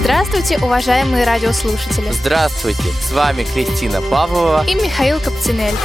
Здравствуйте, уважаемые радиослушатели! Здравствуйте! С вами Кристина Павлова и Михаил Капцинель.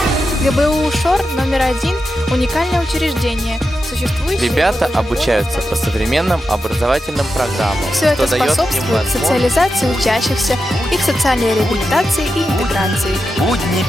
ГБУ ШОР номер один – уникальное учреждение, существующее... Ребята обучаются по современным образовательным программам, Все это способствует социализации учащихся, их социальной реабилитации и интеграции. Будни,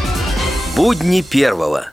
будни первого.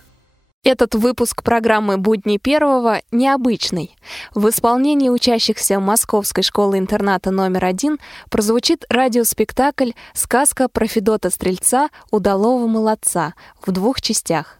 Этот выпуск программы «Будни первого» необычный. В исполнении учащихся Московской школы-интерната номер один прозвучит радиоспектакль «Сказка про Федота Стрельца, удалого молодца» в двух частях.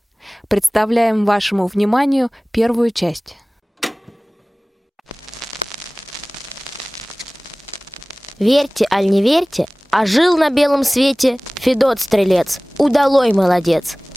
Представляем вашему вниманию первую часть. Верьте, аль не верьте, а жил на белом свете Федот Стрелец, удалой молодец —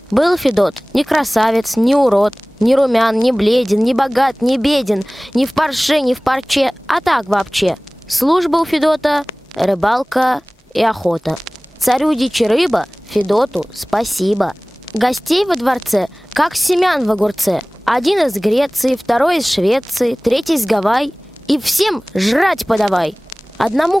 был Федот ни красавец, ни урод, ни румян, ни бледен, ни богат, ни беден, ни в парше, ни в парче, а так вообще. Служба у Федота — рыбалка и охота. Царю дичи рыба, Федоту спасибо. Гостей во дворце, как семян в огурце. Один из Греции, второй из Швеции, третий из Гавай. И всем жрать подавай. Одному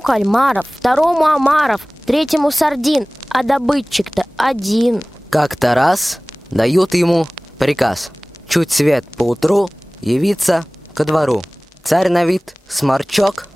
кальмаров, второму омаров, третьему сардин, а добытчик-то один — как-то раз дают ему приказ. Чуть свет поутру явиться ко двору. Царь на вид сморчок,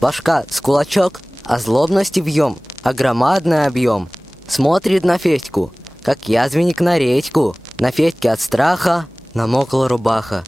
башка с кулачок А злобности вьем, а громадный объем Смотрит на Федьку, как язвенник на редьку На Федьке от страха намокла рубаха.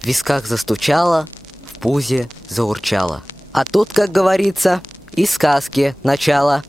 В висках застучала, в пузе заурчала. А тут, как говорится, и сказки начало.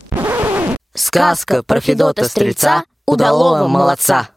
Сказка про Федота Стрельца удалого молодца.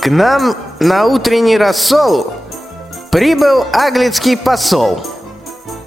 К нам на утренний рассол прибыл аглицкий посол.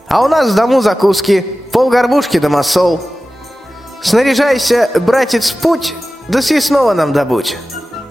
А у нас в дому закуски, полгорбушки да масол. Снаряжайся, братец, в путь, да съестного нам добудь.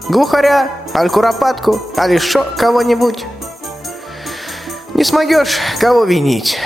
Глухаря, аль куропатку, аль еще кого-нибудь. Не смогешь кого винить.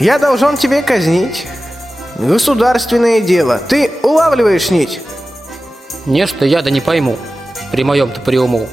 Я должен тебе казнить. Государственное дело. Ты улавливаешь нить? Нечто я да не пойму. При моем-то приуму.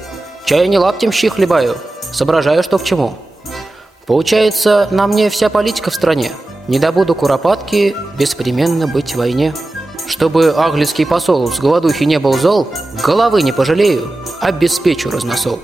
Чай не лаптем щи хлебаю. Соображаю, что к чему. Получается, на мне вся политика в стране. Не добуду куропатки, беспременно быть в войне. Чтобы английский посол с голодухи не был зол, головы не пожалею, обеспечу разносол.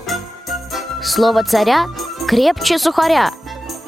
Слово царя крепче сухаря.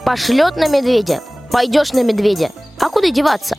Пошлет на медведя, пойдешь на медведя. А куда деваться?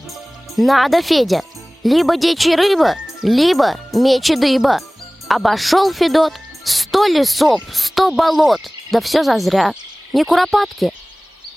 Надо, Федя. Либо дичи рыба, либо меч и дыба. Обошел Федот сто лесов, сто болот. Да все зазря. Ни куропатки,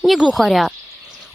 ни глухаря.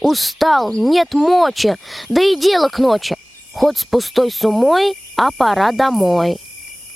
Устал, нет мочи, да и дело к ночи. Хоть с пустой сумой, а пора домой.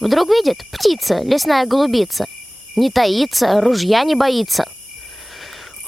Вдруг видит птица, лесная голубица – не таится, ружья не боится.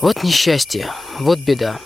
Вот несчастье, вот беда.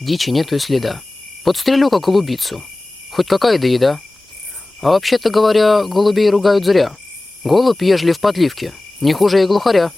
Дичи нету и следа. Подстрелю как голубицу. Хоть какая да еда. А вообще-то говоря, голубей ругают зря. Голубь, ежели в подливке, не хуже и глухаря.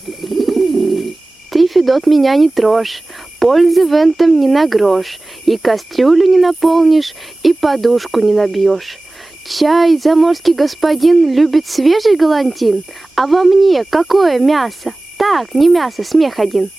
Ты, Федот, меня не трожь, пользы в этом не на грош, и кастрюлю не наполнишь, и подушку не набьешь. Чай, заморский господин любит свежий галантин, а во мне какое мясо? Так, не мясо, смех один.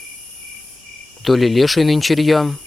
То ли леший нынче рьян,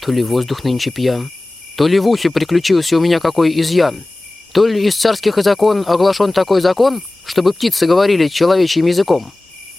то ли воздух нынче пьян, то ли в ухе приключился у меня какой изъян, то ли из царских закон оглашен такой закон, чтобы птицы говорили человечьим языком.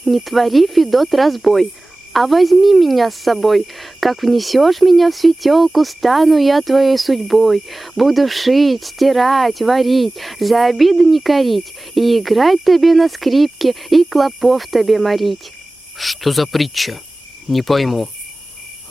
Не твори, Федот, разбой, а возьми меня с собой. Как внесешь меня в светелку, стану я твоей судьбой. Буду шить, стирать, варить, за обиды не корить, и играть тебе на скрипке, и клопов тебе морить. Что за притча? Не пойму.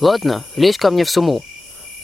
Ладно, лезь ко мне в суму.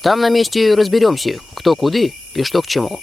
Там на месте разберемся, кто куды и что к чему.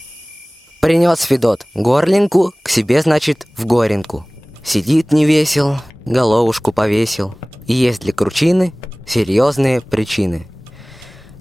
Принес Федот горлинку, к себе, значит, в горенку. Сидит невесел, головушку повесил. И есть для кручины серьезные причины.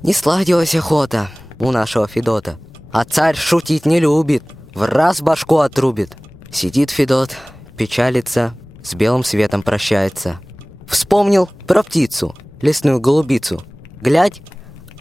Не сладилась охота у нашего Федота. А царь шутить не любит, в раз башку отрубит. Сидит Федот, печалится, с белым светом прощается. Вспомнил про птицу, лесную голубицу. Глядь,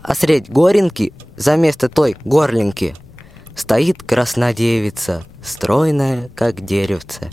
а средь горенки, за место той горлинки, стоит краснодевица стройная, как деревце.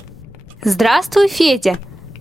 Здравствуй, Федя.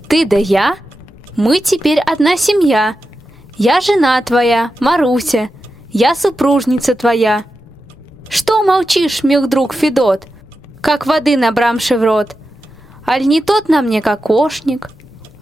Ты да я? Мы теперь одна семья. Я жена твоя, Маруся. Я супружница твоя. Что молчишь, мил друг Федот, как воды набрамши в рот? Аль не тот на мне кокошник,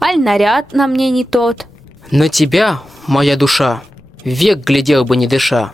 аль наряд на мне не тот. На тебя, моя душа, век глядел бы не дыша.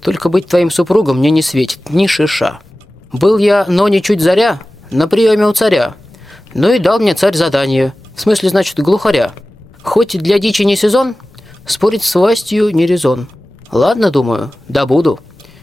Только быть твоим супругом мне не светит ни шиша. Был я, но не чуть заря, на приеме у царя. Ну и дал мне царь задание, в смысле, значит, глухаря. Хоть для дичи не сезон, спорить с властью не резон. Ладно, думаю, да буду.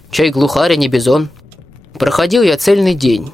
Чай глухаря не бизон. Проходил я цельный день,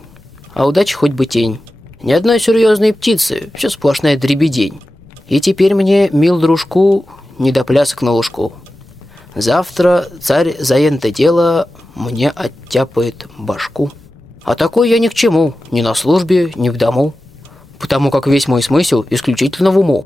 а удачи хоть бы тень. Ни одной серьезной птицы, все сплошная дребедень. И теперь мне, мил дружку, не до плясок на лужку. Завтра царь за это дело мне оттяпает башку. А такой я ни к чему, ни на службе, ни в дому. Потому как весь мой смысл исключительно в уму.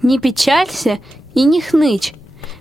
Не печалься и не хнычь.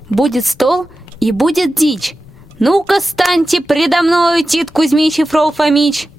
Будет стол и будет дичь. Ну-ка, станьте предо мною, Тит Кузьмич и Фрол Фомич.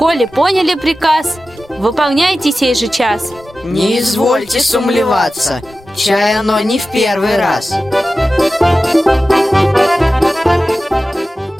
Коли поняли приказ, выполняйте сей же час. Не извольте сумлеваться, чай оно не в первый раз.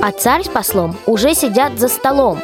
А царь с послом уже сидят за столом.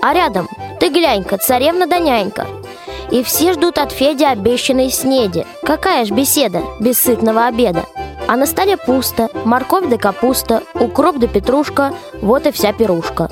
А рядом, ты глянь-ка, царевна да нянька. И все ждут от Феди обещанной снеди. Какая ж беседа без сытного обеда. А на столе пусто, морковь да капуста, укроп да петрушка, вот и вся пирушка.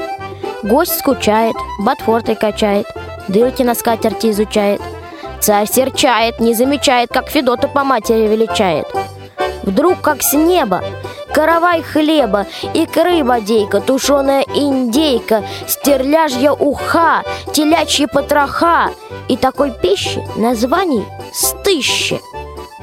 Гость скучает, ботфортой качает, дырки на скатерти изучает. Царь серчает, не замечает, как Федота по матери величает. Вдруг, как с неба, каравай хлеба, икры бодейка, тушеная индейка, стерляжья уха, телячьи потроха. И такой пищи названий стыще.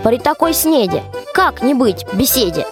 При такой снеде как не быть беседе?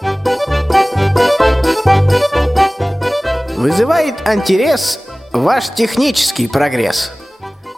Вызывает интерес ваш технический прогресс.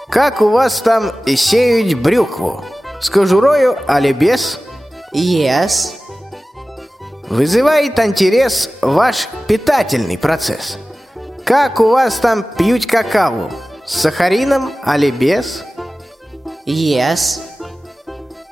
Как у вас там и сеють брюкву? С кожурою, али без? Yes. Вызывает интерес ваш питательный процесс. Как у вас там пьют какао? С сахарином, али без? Yes.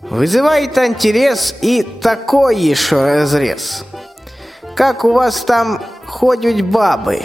Вызывает интерес и такой еще разрез. Как у вас там ходят бабы?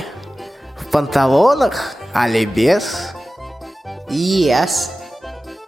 В панталонах, али без? Yes.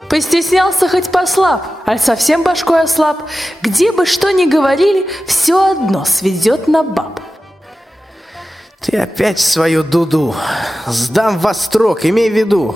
Постеснялся хоть послаб, аль совсем башкой ослаб. Где бы что ни говорили, все одно сведет на баб. Ты опять свою дуду. Сдам вас строк, имей в виду.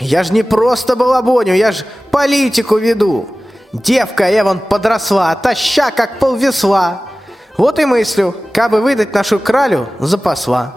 Я ж не просто балабоню, я ж политику веду. Девка Эван подросла, таща как полвесла. Вот и мыслю, как бы выдать нашу кралю за посла.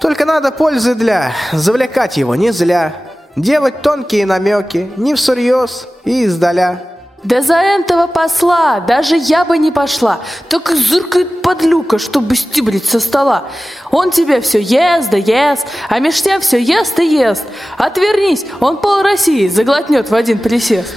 Только надо пользы для, завлекать его не зля. Делать тонкие намеки, не всерьез и издаля. Да за этого посла даже я бы не пошла. Так и зыркает подлюка, чтобы стибрить со стола. Он тебе все ест да ест, а меж тем все ест и ест. Отвернись, он пол России заглотнет в один присест.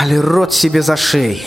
Али рот себе за шеи,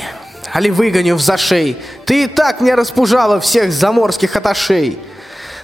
али выгоню в зашей. Ты и так мне распужала всех заморских аташей.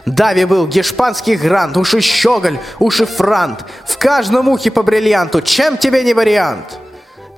Дави был гешпанский грант, уж и щеголь, уж и франт. В каждом ухе по бриллианту, чем тебе не вариант?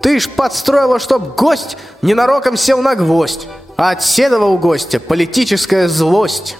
Ты ж подстроила, чтоб гость ненароком сел на гвоздь, а от седого у гостя политическая злость.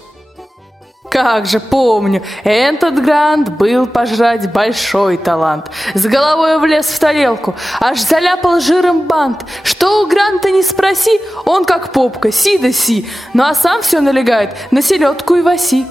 Как же помню, этот грант был пожрать большой талант. С головой влез в тарелку, аж заляпал жиром бант. Что у гранта не спроси, он как попка, си да си. Ну а сам все налегает на селедку и васи.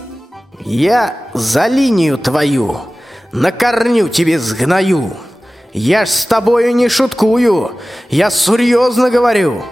Я за линию твою на корню тебе сгною. Я ж с тобою не шуткую, я серьезно говорю.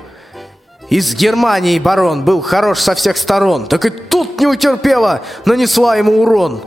Из Германии барон был хорош со всех сторон, так и тут не утерпела, нанесла ему урон.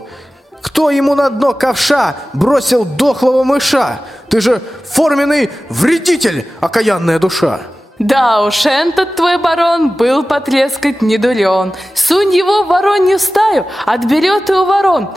Кто ему на дно ковша бросил дохлого мыша? Ты же форменный вредитель, окаянная душа. Да уж, этот твой барон был потрескать не дурен. Сунь его в воронью стаю, отберет и у ворон.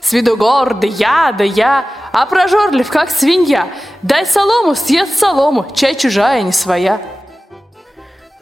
С виду гордый я, да я, а прожорлив, как свинья. Дай солому, съест солому, чай чужая, не своя.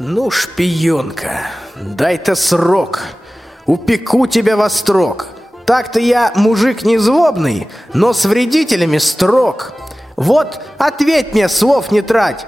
Ну, шпионка, дай-то срок. упеку тебя во строк. Так-то я мужик не злобный, но с вредителями строг. Вот ответь мне, слов не трать.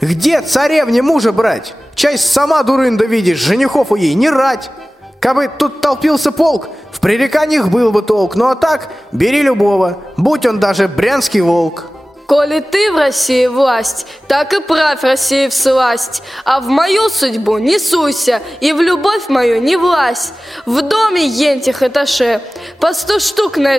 Где царевне мужа брать? Часть сама дурында видишь, женихов у ей не рать. Кабы тут толпился полк, в пререканиях был бы толк. Ну а так, бери любого, будь он даже брянский волк. Коли ты в России власть, так и правь России в сласть, а в мою судьбу не суйся, и в любовь мою не влазь. В доме ентих этаже, по сто штук на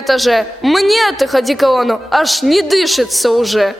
этаже, мне от их одеколону аж не дышится уже.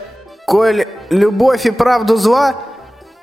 Коль любовь и правду зла,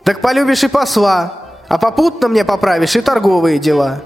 так полюбишь и посла, а попутно мне поправишь и торговые дела.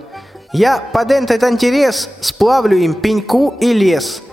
Я под этот интерес сплавлю им пеньку и лес –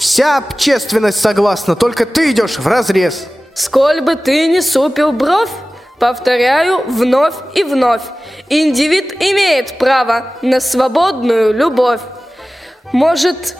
Вся общественность согласна, только ты идешь в разрез. Сколь бы ты не супил бровь, повторяю вновь и вновь, индивид имеет право на свободную любовь. Может,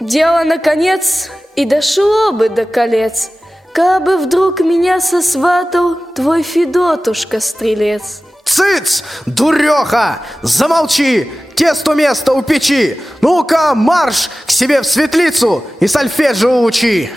дело наконец и дошло бы до колец, Кабы вдруг меня сосватал твой Федотушка-стрелец. Цыц, дуреха, замолчи, тесто место у печи. Ну-ка, марш к себе в светлицу и сольфеджио учи.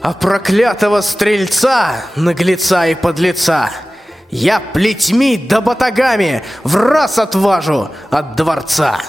А проклятого стрельца, наглеца и подлеца, я плетьми да батагами в раз отважу от дворца.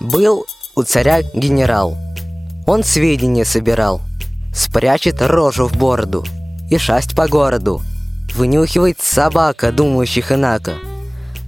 Был у царя генерал. Он сведения собирал, спрячет рожу в бороду и шасть по городу. Вынюхивает собака, думающих инако –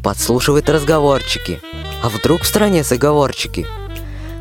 подслушивает разговорчики. А вдруг в стране заговорчики?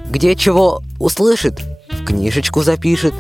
Где чего услышит, в книжечку запишет,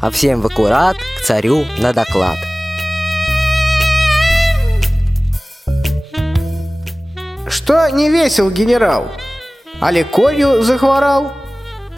а всем в аккурат к царю на доклад. Что не весел генерал? Али конью захворал?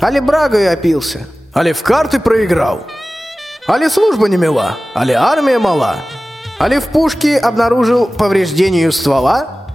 Али брагой опился? Али в карты проиграл? Али служба не мила? Али армия мала? В пушке обнаружил повреждение ствола?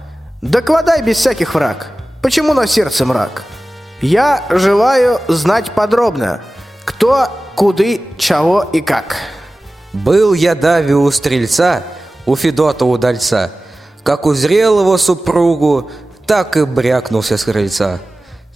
Докладай без всяких враг. Почему на сердце мрак? Я желаю знать подробно, кто, куды, чего и как. Был я дави у стрельца, у Федота удальца. Как узрел его супругу, так и брякнулся с крыльца.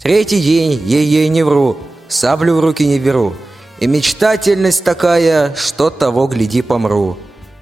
Третий день, ей-ей не вру, саблю в руки не беру. И мечтательность такая, что того гляди помру.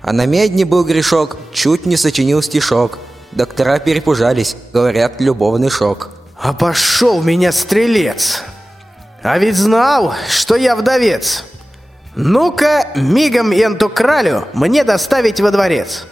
А на медне был грешок, чуть не сочинил стишок – Доктора перепужались, говорят, любовный шок. Обошел меня стрелец. А ведь знал, что я вдовец. Ну-ка, мигом енту кралю мне доставить во дворец.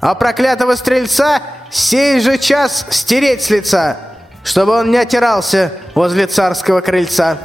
А проклятого стрельца сей же час стереть с лица, чтобы он не отирался возле царского крыльца.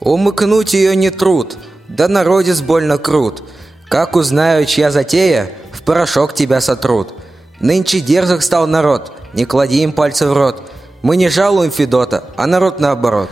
Умыкнуть ее не труд, да народец больно крут. Как узнаю, чья затея, в порошок тебя сотрут. Нынче дерзок стал народ, не клади им пальцы в рот. Мы не жалуем Федота, а народ наоборот.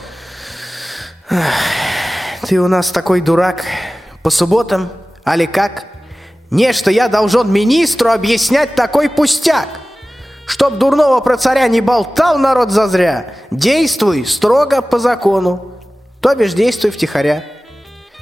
Ты у нас такой дурак. По субботам, али как? Не, что я должен министру объяснять такой пустяк. Чтоб дурного про царя не болтал народ зазря, действуй строго по закону. То бишь действуй втихаря.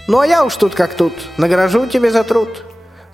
Ну а я уж тут как тут, награжу тебе за труд.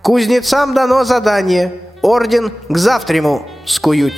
Кузнецам дано задание – орден к завтраму скують.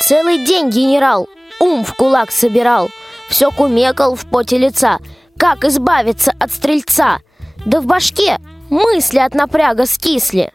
Целый день генерал ум в кулак собирал, все кумекал в поте лица, как избавиться от стрельца. Да в башке мысли от напряга скисли.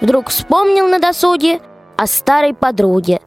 Вдруг вспомнил на досуге о старой подруге,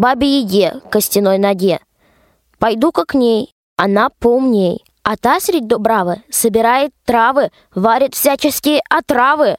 бабе Еге, костяной ноге. Пойду-ка к ней, она поумней. А та средь Дубравы собирает травы, варит всяческие отравы.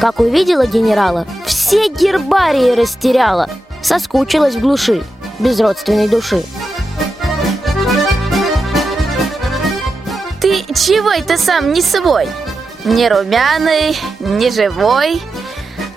Как увидела генерала, все гербарии растеряла, соскучилась в глуши, без родственной души. Ты чего это сам не свой? Не румяный, не живой,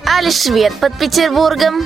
али швед под Петербургом,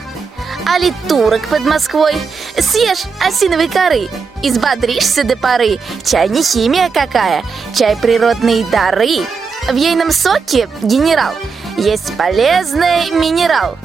али турок под Москвой. Съешь осиновой коры, Избодришься до поры. Чай не химия какая Чай природные дары. В ейном соке, генерал Есть полезный минерал.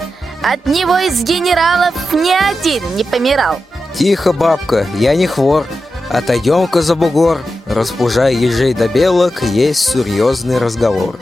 От него из генералов ни один не помирал. Тихо, бабка, я не хвор. Отойдем-ка за бугор Распужай ежей до белок Есть серьезный разговор.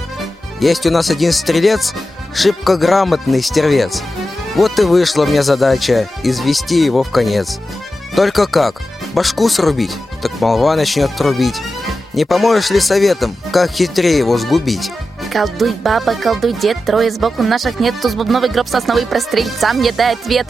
Есть у нас один стрелец, шибко грамотный стервец. Вот и вышла мне задача извести его в конец. Только как? Башку срубить? Так молва начнет трубить. Не поможешь ли советом, как хитрее его сгубить? Колдуй, баба, колдуй, дед, трое сбоку наших нет, туз бубновый гроб сосновый про стрельца мне дай ответ.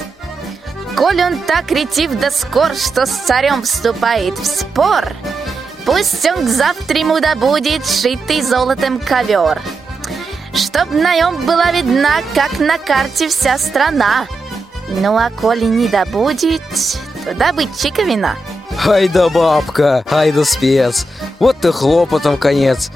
Коль он так ретив да скор, что с царем вступает в спор, пусть он к завтраму добудет шитый золотом ковер, чтоб на нем была видна, как на карте вся страна. Ну а коли не добудет, то добытчика вина. Ай да бабка, ай да спец, вот ты хлопотом конец.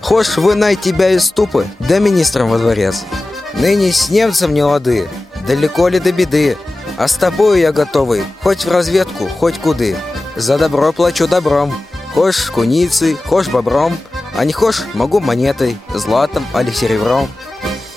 Хошь вынай тебя из ступы, да министром во дворец. Ныне с немцем не лады, далеко ли до беды, а с тобою я готовый, хоть в разведку, хоть куды. За добро плачу добром, хошь куницей, хошь бобром, а не хошь могу монетой, златом али серебром.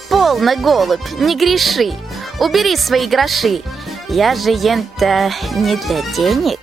Полно, голубь, не греши, убери свои гроши. Я же ента не для денег,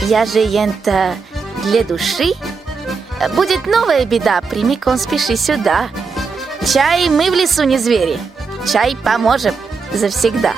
я же ента для души. Будет новая беда, прямиком спеши сюда. Чай мы в лесу не звери, чай поможем завсегда.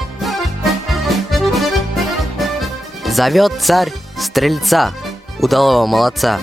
Зовет царь стрельца, удалого молодца.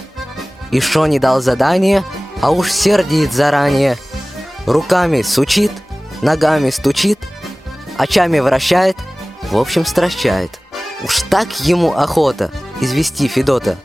И шо не дал задание, а уж сердит заранее. Руками сучит, ногами стучит, очами вращает, в общем стращает. Уж так ему охота извести Федота,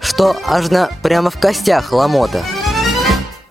что аж на прямо в костях ломота.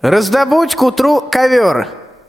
Раздобудь к утру ковер,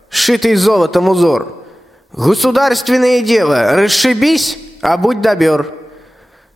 шитый золотом узор. Государственное дело, расшибись, а будь добер.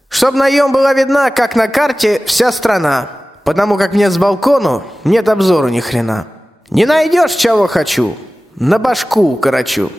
Чтоб на нем была видна, как на карте, вся страна. Потому как мне с балкону нет обзору ни хрена. Не найдешь, чего хочу, на башку укорочу.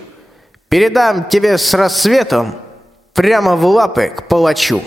Передам тебе с рассветом прямо в лапы к палачу.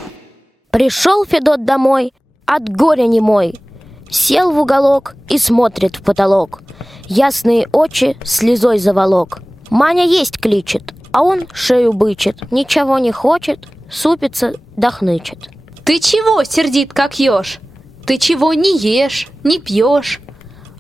Пришел Федот домой, от горя не мой. Сел в уголок и смотрит в потолок. Ясные очи слезой заволок. Маня есть кличет, а он шею бычит. Ничего не хочет, супится, дохнычет. Ты чего сердит, как еж? Ты чего не ешь, не пьешь?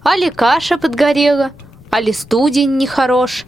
Али каша подгорела, али студень нехорош.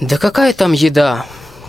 Да какая там еда?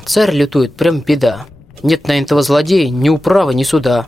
Царь лютует, прям беда. Нет на этого злодея ни управы, ни суда.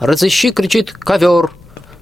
Разыщи, кричит, ковер,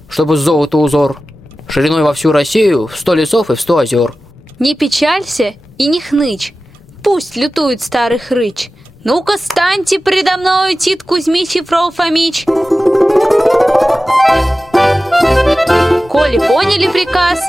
чтобы золото узор. Шириной во всю Россию в сто лесов и в сто озер. Не печалься и не хнычь. Пусть лютует старый хрыч. Ну-ка, станьте предо мною, Тит Кузьмич и Фрол Фомич. Коли поняли приказ,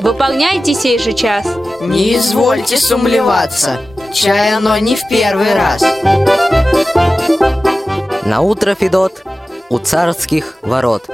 выполняйте сей же час. Не извольте сумлеваться, чай оно не в первый раз. На утро Федот у царских ворот.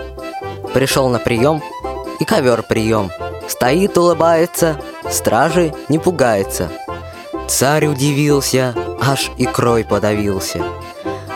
Пришел на прием и ковер прием. Стоит, улыбается, стражи не пугается. Царь удивился, аж икрой подавился.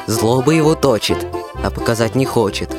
Злоба его точит, а показать не хочет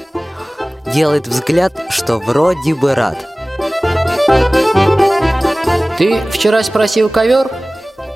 Делает взгляд, что вроде бы рад. Ты вчера спросил ковер?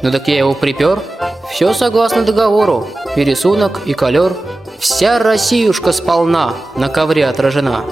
Ну так я его припер. Все согласно договору. И рисунок, и колер Вся Россиюшка сполна на ковре отражена.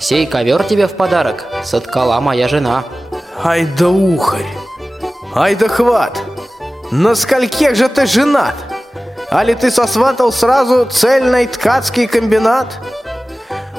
Сей ковер тебе в подарок. Соткала моя жена. Ай да ухарь, ай да хват. На скольких же ты женат? Али ты сосватал сразу цельный ткацкий комбинат?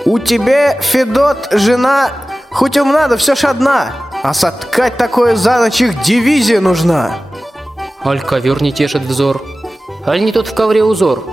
У тебя, Федот, жена, хоть умна, да все ж одна А соткать такое за ночь их дивизия нужна Аль ковер не тешит взор Аль не тот в ковре узор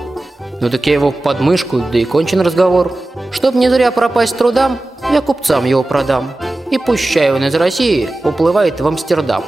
ну так я его под мышку, да и кончен разговор. Чтоб не зря пропасть трудам, я купцам его продам. И пущай он из России уплывает в Амстердам.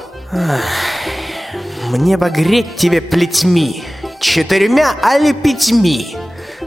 Мне бы греть тебе плетьми, четырьмя али пятьми,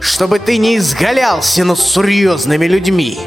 чтобы ты не изгалялся над серьезными людьми.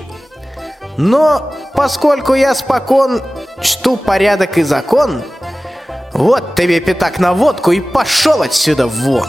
Но поскольку я спокон чту порядок и закон, вот тебе пятак на водку и пошел отсюда вон.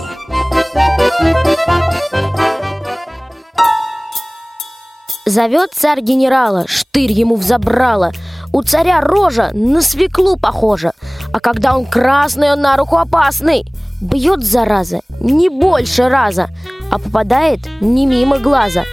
Зовет царь генерала, штырь ему взобрала. У царя рожа на свеклу похожа. А когда он красный, он на руку опасный. Бьет, зараза, не больше раза, а попадает не мимо глаза.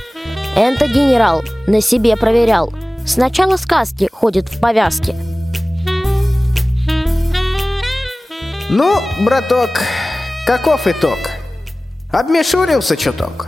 Это генерал на себе проверял. Сначала сказки ходит в повязке. Ну, браток, каков итог? Обмешурился чуток.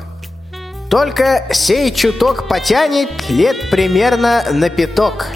Только сей чуток потянет лет примерно на пяток.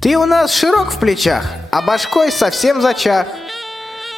Ты у нас широк в плечах, а башкой совсем зачах.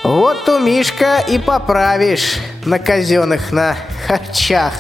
Вот у Мишка и поправишь на казенных на харчах.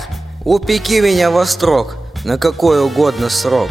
Упеки меня во строк, на какой угодно срок.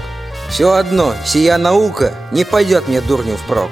Все одно, сия наука не пойдет мне дурню впрок.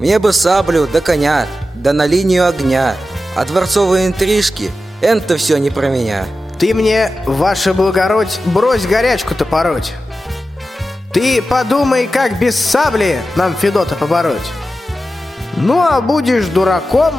Мне бы саблю да коня, да на линию огня, а дворцовые интрижки — это все не про меня. Ты мне, ваше благородь, брось горячку-то пороть. Ты подумай, как без сабли нам Федота побороть. Ну, а будешь дураком,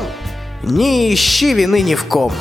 не ищи вины ни в ком.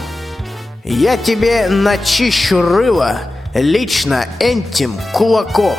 Я тебе начищу рыло лично этим кулаком.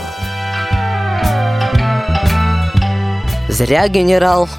Зря генерал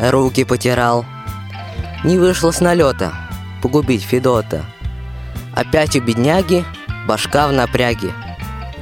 руки потирал. Не вышло с налета погубить Федота. Опять у бедняги башка в напряге.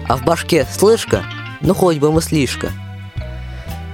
А в башке слышка, ну хоть бы мыслишка.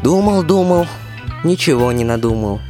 Думал, думал, ничего не надумал.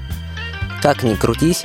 Как ни крутись,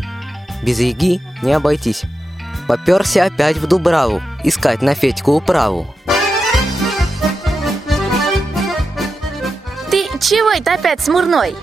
без яги не обойтись. Поперся опять в Дубраву, искать на Федьку управу. Ты чего это опять смурной?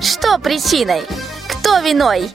Что причиной? Кто виной?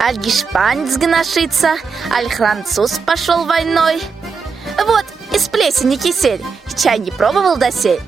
Аль гешпанец гношится, аль француз пошел войной. Вот, из плесени кисель, чай не пробовал досель?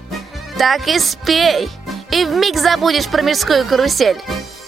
Так и спей, и вмиг забудешь про мирскую карусель.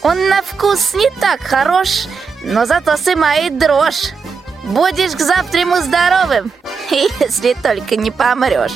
Он на вкус не так хорош, но зато сымает дрожь. Будешь к завтраму здоровым, если только не помрешь.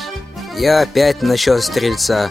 Я опять насчет стрельца.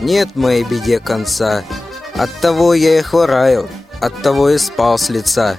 Нет моей беде конца. От того я и хвораю, от того и спал с лица.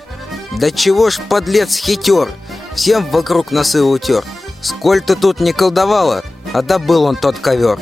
Да чего ж, подлец, хитер, всем вокруг носы утер. Сколь ты тут не колдовала, а добыл он тот ковер.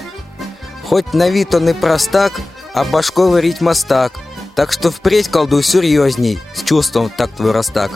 Хоть на вид он и простак, а башкой варить мастак. Так что впредь колдуй серьезней, с чувством так твой растак.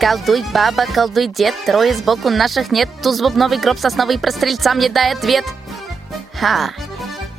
Колдуй, баба, колдуй, дед, трое сбоку наших нет, туз бубновый гроб сосновый про стрельцам не дай ответ. Ха,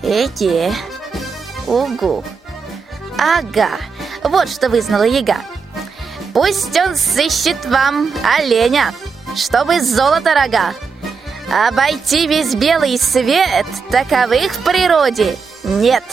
эти, угу, ага, вот что вызнала яга. Пусть он сыщет вам оленя, чтобы золото рога. Обойти весь белый свет, таковых в природе нет.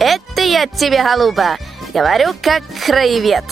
Это я тебе, голуба, говорю как краевед.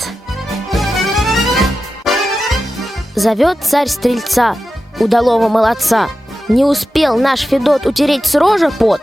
Зовет царь стрельца, удалого молодца. Не успел наш Федот утереть с рожа пот.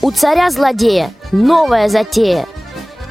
У царя-злодея новая затея.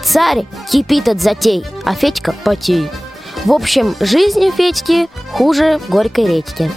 Царь кипит от затей, а Федька потеет. В общем, жизнь у Федьки хуже горькой редьки.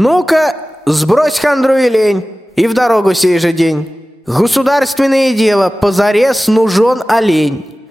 Ну-ка, сбрось хандру и лень, и в дорогу сей же день. Государственное дело, позарез нужен олень.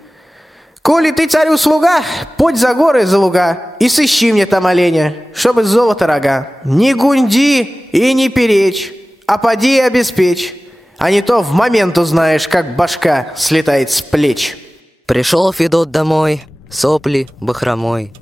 Коли ты царю слуга, подь за горы за луга и сыщи мне там оленя, чтобы золото рога. Не гунди и не перечь, а поди и обеспечь. А не то в момент узнаешь, как башка слетает с плеч. Пришел Федот домой, сопли бахромой.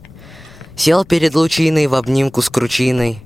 Сел перед лучиной в обнимку с кручиной.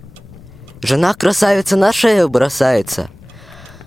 Жена красавица на шею бросается,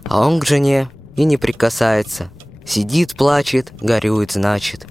а он к жене и не прикасается. Сидит, плачет, горюет, значит.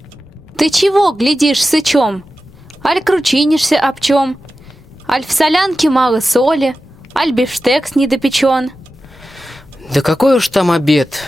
Ты чего глядишь сычом? Аль кручинишься об чем? Аль в солянке мало соли, аль бифштекс недопечен. Да какой уж там обед.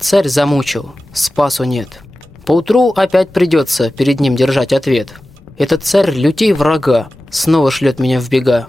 Царь замучил, спасу нет. Поутру опять придется перед ним держать ответ. Этот царь лютей врага, снова шлет меня в бега.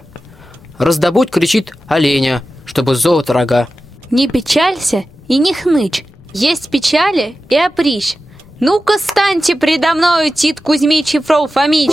Раздобудь, кричит, оленя, чтобы золото рога. Не печалься и не хнычь. Есть печали и оприщ. Ну-ка, станьте предо мною, Тит Кузьмич и Фрол Фомич.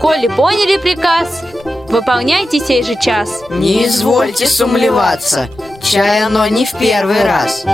Коли поняли приказ, выполняйте сей же час. Не извольте сумлеваться, чай оно не в первый раз.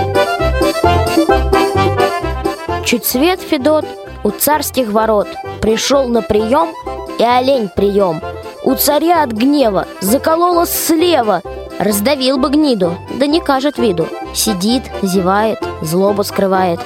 Чуть свет Федот у царских ворот Пришел на прием, и олень прием У царя от гнева закололо слева Раздавил бы гниду, да не кажет виду Сидит, зевает, злобу скрывает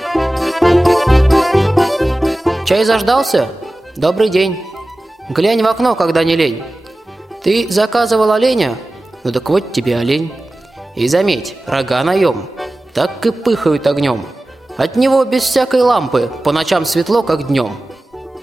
Чай заждался? Добрый день. Глянь в окно, когда не лень. Ты заказывал оленя? Ну так вот тебе олень. И заметь, рога наем. так и пыхают огнем. От него без всякой лампы, по ночам светло, как днем.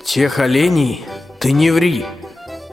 Тех оленей ты не ври.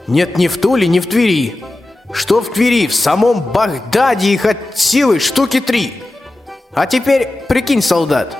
Нет ни в Туле, ни в Твери. Что в Твери, в самом Багдаде их от силы штуки три. А теперь прикинь, солдат,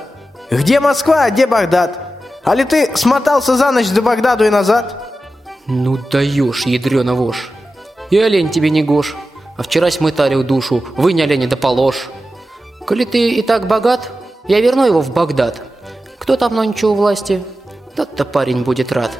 где Москва, а где Багдад? А ли ты смотался за ночь до Багдаду и назад? Ну даешь, ядрёна вошь. И олень тебе не гош. А вчерась мытарил душу, вынь оленя да положь. Коли ты и так богат, я верну его в Багдад. Кто там нонче у власти, тот-то парень будет рад.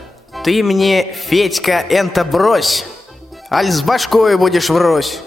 Ты мне, Федька, энто брось, аль с башкой будешь врозь.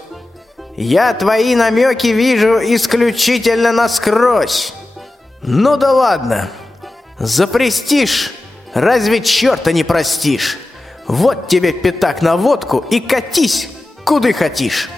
Я твои намеки вижу исключительно насквозь. Ну да ладно, за престиж разве черта не простишь? Вот тебе пятак на водку и катись, куда хотишь.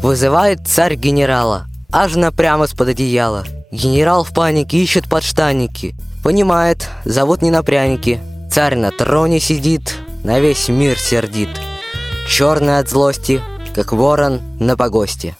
Вызывает царь генерала, аж напрямо с-под одеяла. Генерал в панике ищет подштанники. Понимает, зовут не на пряники. Царь на троне сидит, на весь мир сердит. Черный от злости, как ворон на погосте.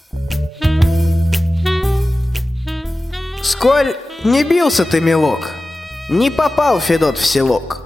Сколь не бился ты, милок, не попал Федот в селок.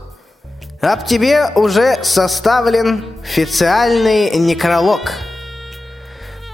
Об тебе уже составлен официальный некролог.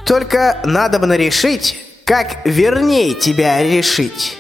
Только надо бы решить, как верней тебя решить.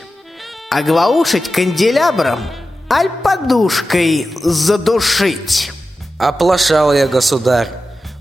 Оглаушить канделябром, аль подушкой задушить. Оплошал я, государь.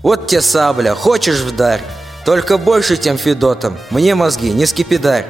Вот те сабля, хочешь вдарь. Только больше тем Федотом, мне мозги не скипидарь.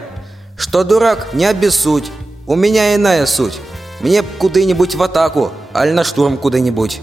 Что дурак, не обессудь, у меня иная суть. Мне куда-нибудь в атаку, аль на штурм куда-нибудь.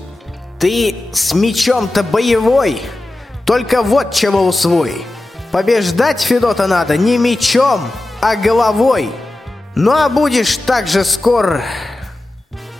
Ты с мечом-то боевой, только вот чего усвой. Побеждать Федота надо не мечом, а головой. Ну а будешь так же скор,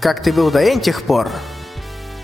как ты был до этих пор,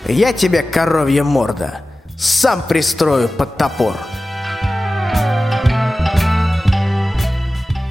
я тебе, коровья морда, сам пристрою под топор.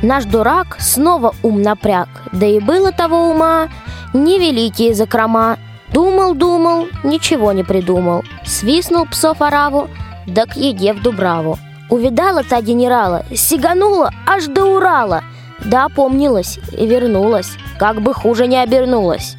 Наш дурак снова ум напряг, да и было того ума невеликие закрома. Думал-думал, ничего не придумал. Свистнул псов ораву, да к еде в Дубраву. Увидала та генерала, сиганула аж до Урала, да опомнилась и вернулась, как бы хуже не обернулась.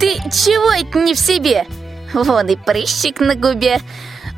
Ты чего это не в себе? Вон и прыщик на губе.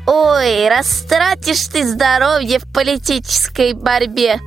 Ой, растратишь ты здоровье в политической борьбе.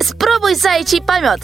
Спробуй зайчий помет.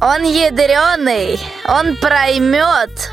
Он ядреный, он проймет.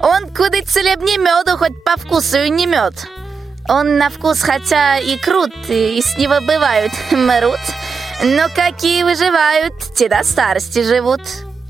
Он куда целебнее меду, хоть по вкусу и не мед. Он на вкус хотя и крут, и с него бывают мрут. Но какие выживают, те до старости живут.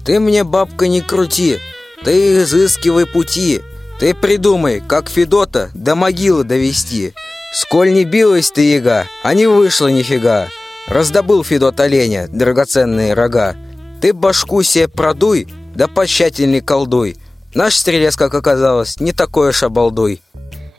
Ты мне, бабка, не крути, ты изыскивай пути. Ты придумай, как Федота до могилы довести. Сколь не билась ты, яга, а не вышло нифига. Раздобыл Федот оленя, драгоценные рога. Ты башку себе продуй, да потщательней колдуй. Наш стрелец, как оказалось, не такой уж обалдуй.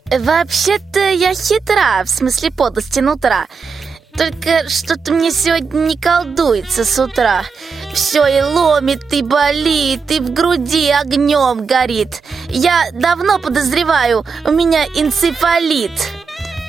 Вообще-то я хитра, в смысле подлости нутра. Только что-то мне сегодня не колдуется с утра. Все и ломит, и болит, и в груди огнем горит. Я давно подозреваю, у меня энцефалит.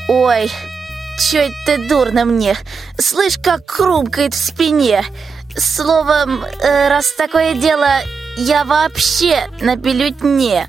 Ой, чё это дурно мне? Слышь, как хрумкает в спине. Словом, э, раз такое дело, я вообще на бюллетне.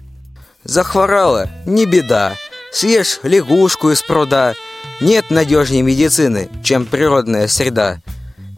Захворала, не беда. Съешь лягушку из пруда. Нет надежнее медицины, чем природная среда.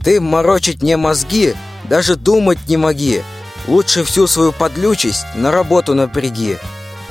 Ты морочить не мозги, даже думать не моги. Лучше всю свою подлючесть на работу напряги.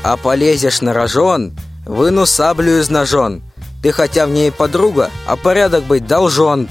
А полезешь на рожон, выну саблю из ножон. Ты хотя в ней подруга, а порядок быть должен.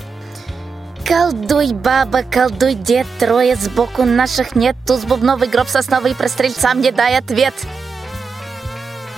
Колдуй, баба, колдуй, дед, трое сбоку наших нет. Туз бубновый гроб сосновый про стрельца мне дай ответ.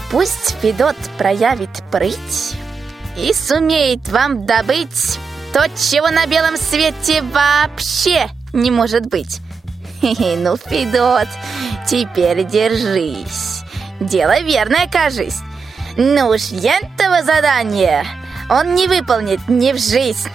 Пусть Федот проявит прыть и сумеет вам добыть то, чего на белом свете вообще не может быть. Хе-хе, ну, Федот, теперь держись. Дело верное, кажись. Ну уж ентого задания он не выполнит ни в жизнь.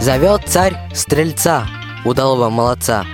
Зовет царь стрельца, удалого молодца.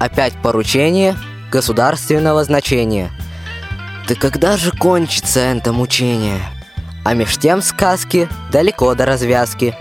Опять поручение государственного значения. Да когда же кончится это мучение? А меж тем сказки далеко до развязки.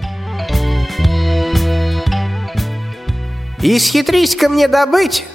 Исхитрись ко мне добыть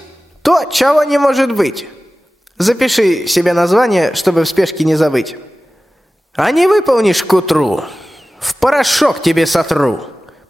то, чего не может быть. Запиши себе название, чтобы в спешке не забыть. А не выполнишь к утру, в порошок тебе сотру,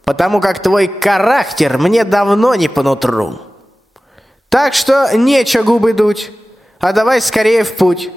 потому как твой характер мне давно не по нутру. Так что нечего губы дуть, а давай скорее в путь.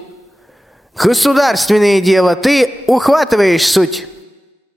Государственное дело, ты ухватываешь суть.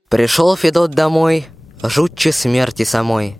Пришел Федот домой, жутче смерти самой.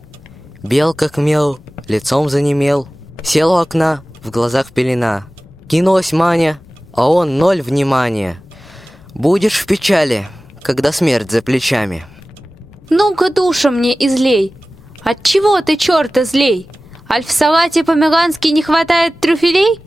Бел как мел, лицом занемел, сел у окна, в глазах пелена. Кинулась Маня, а он ноль внимания. Будешь в печали, когда смерть за плечами. Ну-ка душа мне излей. Отчего ты, черта, злей? Аль в салате по-мегански не хватает трюфелей?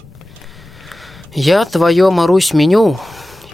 Я твое, Марусь, меню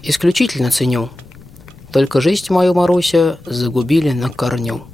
исключительно ценю. Только жизнь мою, Маруся, загубили на корню.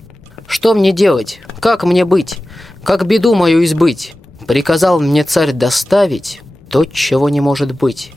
Что мне делать? Как мне быть? Как беду мою избыть? Приказал мне царь доставить то, чего не может быть.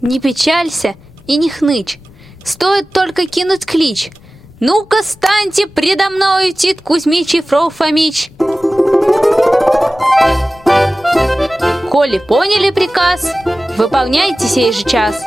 Не печалься и не хнычь. Стоит только кинуть клич. Ну-ка, станьте предо мною, Тит Кузьмич и Фрол Фомич. Коли поняли приказ, выполняйте сей же час.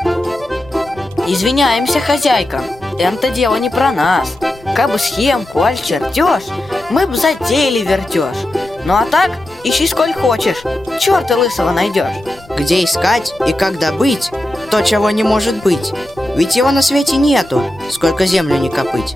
Извиняемся, хозяйка, это дело не про нас. Кабы схемку, аль чертеж, мы б затеяли вертеж. Ну а так, ищи сколь хочешь, черта лысого найдешь. Где искать и как добыть то, чего не может быть? Ведь его на свете нету, сколько землю не копыть.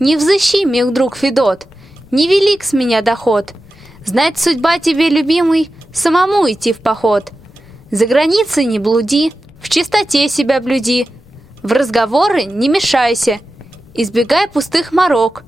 Не взыщи, мил друг Федот, невелик с меня доход. Знать судьба тебе, любимый, самому идти в поход. За границей не блуди, в чистоте себя блюди, в разговоры не мешайся, избегай пустых морок,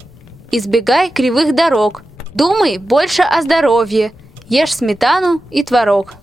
избегай кривых дорог, думай больше о здоровье, ешь сметану и творог.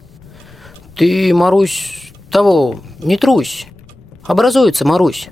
Ты, Марусь, того, не трусь. Образуется, Марусь.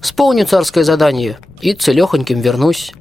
Сполню царское задание и целехоньким вернусь.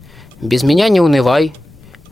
Без меня не унывай,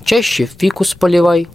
чаще фикус поливай.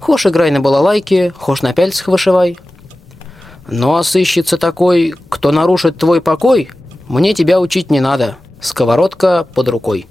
Хошь играй на балалайке, хошь на пяльцах вышивай. Ну а сыщется такой, кто нарушит твой покой, мне тебя учить не надо. Сковородка под рукой.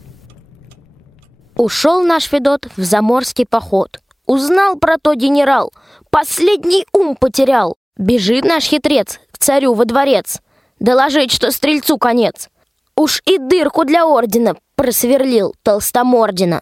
Ушел наш Федот в заморский поход. Узнал про то генерал, последний ум потерял. Бежит наш хитрец к царю во дворец, доложить, что стрельцу конец. Уж и дырку для ордена просверлил толстомордина.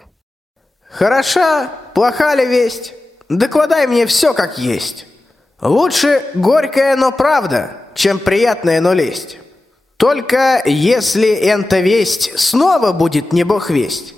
Хороша, плоха ли весть? Докладай мне все как есть. Лучше горькая, но правда, чем приятная, но лесть. Только если эта весть снова будет не бог весть,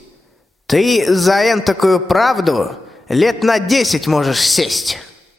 ты за энтакую правду лет на десять можешь сесть.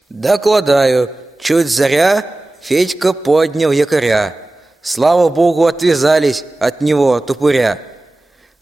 Докладаю, чуть заря Федька поднял якоря. Слава богу, отвязались от него, тупыря.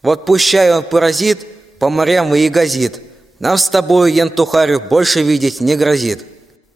Вот пущай он паразит, по морям и газит. Нам с тобой, Янтухарю, больше видеть не грозит.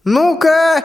Ну-ка,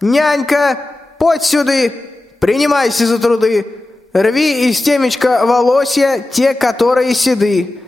нянька, подь сюды, принимайся за труды. Рви из темечка волосья те, которые седы.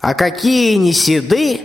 А какие не седы,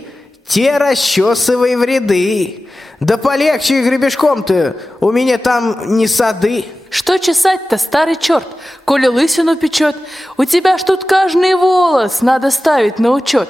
те расчесывай в ряды. Да полегче гребешком-то, у меня там не сады. Что чесать-то, старый черт, коли лысину печет? У тебя ж тут каждый волос надо ставить на учет.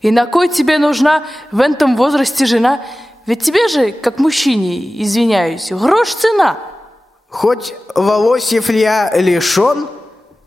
И на кой тебе нужна в этом возрасте жена? Ведь тебе же, как мужчине, извиняюсь, грош цена. Хоть волосьев я лишен,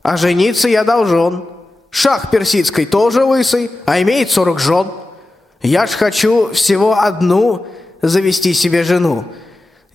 а жениться я должен. Шах персидской тоже лысый, а имеет сорок жен. Я ж хочу всего одну завести себе жену.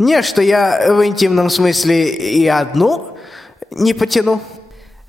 Не, что я в интимном смысле и одну не потяну.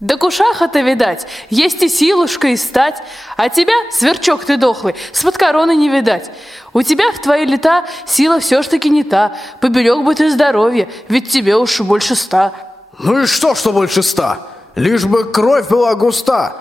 Да кушаха-то, видать, есть и силушка, и стать. А тебя, сверчок ты дохлый, с-под короны не видать. У тебя в твои лета сила все ж таки не та. Поберег бы ты здоровье, ведь тебе уж больше ста. Ну и что, что больше ста? Лишь бы кровь была густа.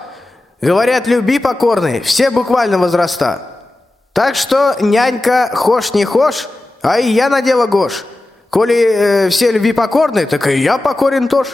Говорят, люби покорный, все буквально возраста. Так что, нянька, хошь не хошь, а и я надела гош. Коли э, все любви покорны, так и я покорен тоже.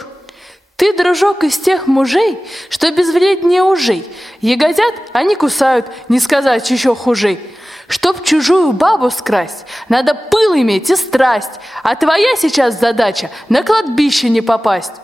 Ты, дружок, из тех мужей, что безвреднее ужей. Ягодят, они кусают, не сказать еще хужей. Чтоб чужую бабу скрасть, надо пыл иметь и страсть, а твоя сейчас задача на кладбище не попасть.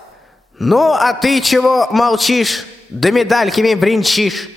Ну, а ты чего молчишь, да медальками бренчишь?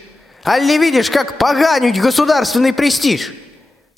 Алли видишь, как поганить государственный престиж?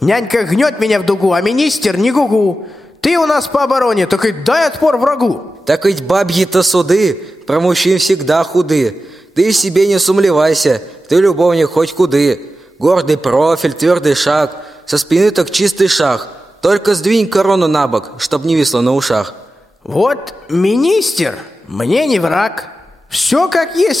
Нянька гнет меня в дугу, а министр не гугу. Ты у нас по обороне, так и дай отпор врагу. Так ведь бабьи-то суды про мужчин всегда худы. Ты себе не сумлевайся, ты любовник хоть куды. Гордый профиль, твердый шаг, со спины так чистый шаг. Только сдвинь корону на бок, чтоб не висло на ушах. Вот министр мне не враг. Все как есть,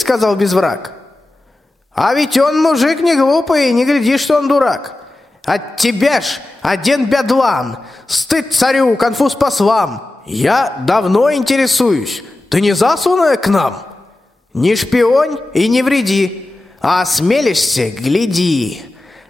сказал без враг. А ведь он мужик не глупый, не гляди, что он дурак. От тебя ж один бедлан, стыд царю, конфуз послам. Я давно интересуюсь, ты не засунная к нам? Не шпионь и не вреди, а осмелишься, гляди.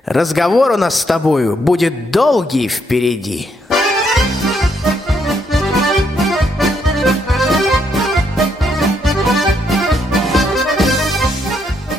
Разговор у нас с тобою будет долгий впереди.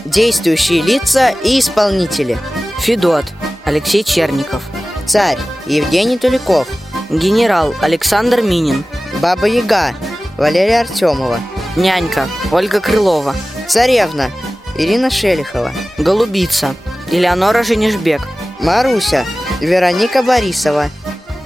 Действующие лица и исполнители. Федот Алексей Черников. Царь Евгений Туликов. Генерал Александр Минин. Баба Яга Валерия Артемова. Нянька Ольга Крылова. Царевна Ирина Шелихова. Голубица Элеонора Женишбек. Маруся Вероника Борисова.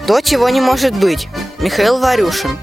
То, чего не может быть. Михаил Варюшин.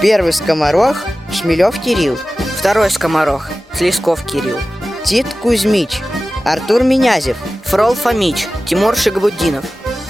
Первый скоморох Шмелев Кирилл. Второй скоморох Слесков Кирилл. Тит Кузьмич. Артур Минязев. Фрол Фомич. Тимур Шигабуддинов.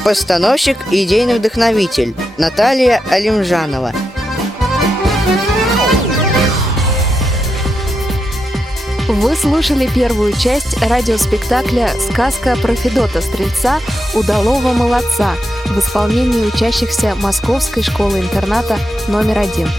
Постановщик и идейный вдохновитель Наталья Алимжанова. Вы слушали первую часть радиоспектакля «Сказка про Федота Стрельца. Удалого молодца» в исполнении учащихся Московской школы-интерната номер один.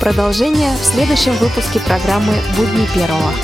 Продолжение в следующем выпуске программы «Будни первого».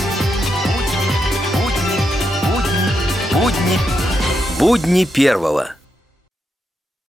Будни первого.